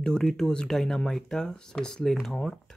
Doritos Dinamita Sizzling Hot.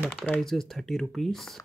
The price is 30 rupees.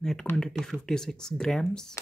Net quantity 56 grams.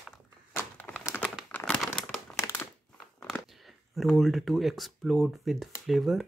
Rolled to explode with flavor.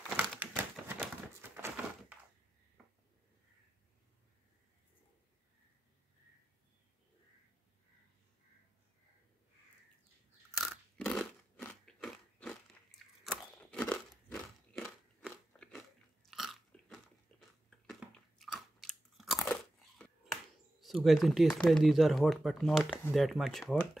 So guys in taste wise these are hot but not that much hot.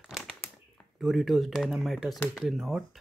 Doritos dynamite sizzling hot